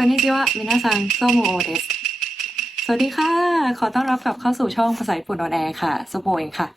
คอนนิจิวะมินาซังโซโมโอเดสสวัสดีค่ะ ขอต้อนรับกลับเข้าสู่ช่องภาษาญี่ปุ่นออนแอร์ค่ะโซโมเองค่ะ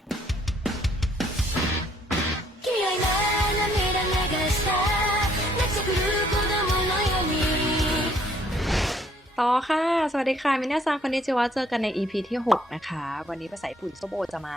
ต่อค่ะ สวัสดีค่ะมินาซังคอนนิจิวะเจอกันใน EP ที่ 6 นะคะ วันนี้ภาษาญี่ปุ่นโซโมจะมา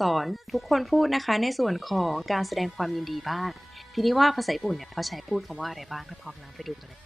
สอนทุกคนพูดนะคะ ในส่วนของการแสดงความยินดีบ้าง ทีนี้ว่าภาษาญี่ปุ่นเนี่ยเขาใช้พูดคำว่าอะไรบ้างถ้าพร้อมแล้วไปดูกันเลย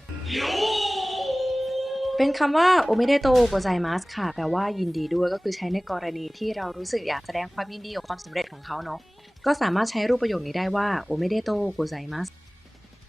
เป็นคำว่าโอเมเดโตโกไซมัสค่ะ แปลว่ายินดีด้วยก็คือใช้ในกรณีที่เรารู้สึกอยากแสดงความยินดีกับความสำเร็จของเขาเนาะก็สามารถใช้รูปประโยคนี้ได้ว่าโอเมเดโตโกไซมัส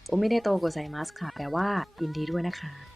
โอเมเดโตโกไซมัสค่ะ แปลว่ายินดีด้วยนะคะ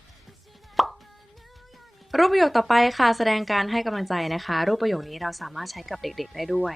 รูปประโยคต่อไปค่ะแสดงการให้กำลังใจนะคะ รูปประโยคนี้เราสามารถใช้กับเด็กๆ ได้ด้วย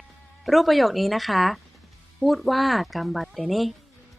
รูปประโยคนี้นะคะ พูดว่ากัมบัตเตเน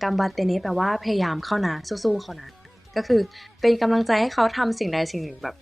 กัมบัตเตเนแปลว่าพยายามเข้านะสู้ๆเข้านะก็คือเป็นกำลังใจให้เขาทำสิ่งใดสิ่งหนึ่งแบบ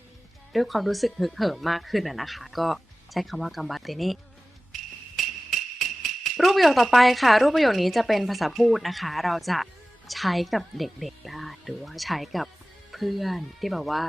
ด้วยความรู้สึกฮึกเหิมมากขึ้นนะคะ ก็ใช้คำว่ากัมบัตเตเนรูปประโยคต่อไปค่ะ รูปประโยคนี้จะเป็นภาษาพูดนะคะ เราจะใช้กับเด็กๆได้ หรือว่าใช้กับเพื่อนที่แบบว่า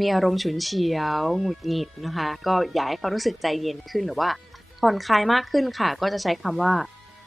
มีอารมณ์ฉุนเฉียว หงุดหงิดนะคะ ก็อยากให้เขารู้สึกใจเย็นขึ้นหรือว่าผ่อนคลายมากขึ้นค่ะ ก็จะใช้คำว่า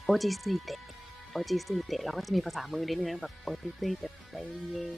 โอจิซุเตะโอจิซุเตะเราก็จะมีภาษามือนิดนึงแบบโอจิซุเตะใจเย็น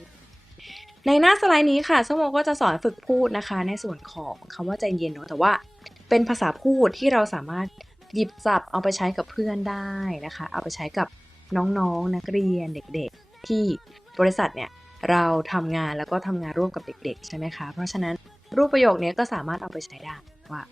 ในหน้าสไลด์นี้ค่ะสมโมก็จะสอนฝึกพูดนะคะ ในส่วนของคำว่าใจเย็นเนาะแต่ว่าเป็นภาษาพูดที่เราสามารถหยิบจับเอาไปใช้กับเพื่อนได้นะคะ เอาไปใช้กับน้องๆนักเรียนเด็กๆ ที่บริษัทเนี่ย เราทำงานแล้วก็ทำงานร่วมกับเด็กๆ ใช่ไหมคะ เพราะฉะนั้นรูปประโยคนี้ก็สามารถเอาไปใช้ได้ว่า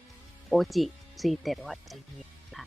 โอจิซีเตว่าใจเย็นค่ะ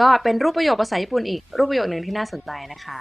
ก็เป็นรูปประโยคภาษาญี่ปุ่นอีกรูปประโยคหนึ่งที่น่าสนใจนะคะ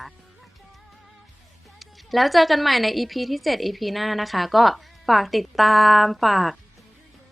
แล้วเจอกันใหม่ใน EP ที่ 7 EP หน้านะคะ ก็ฝากติดตามฝาก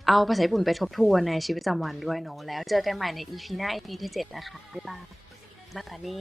เอาภาษาญี่ปุ่นไปทบทวนในชีวิตประจำวันด้วยเนาะแล้วเจอกันใหม่ใน EP หน้า EP ที่ 7 นะคะบ๊ายบายมาตานี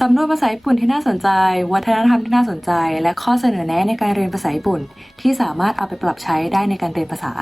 สำนวนภาษาญี่ปุ่นที่น่าสนใจ วัฒนธรรมที่น่าสนใจ และข้อเสนอแนะในการเรียนภาษาญี่ปุ่น ที่สามารถเอาไปปรับใช้ได้ในการเรียนภาษา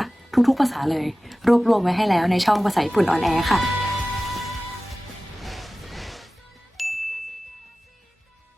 ทุกๆ ภาษาเลย รวบรวมไว้ให้แล้วในช่องภาษาญี่ปุ่นออนแอร์ค่ะ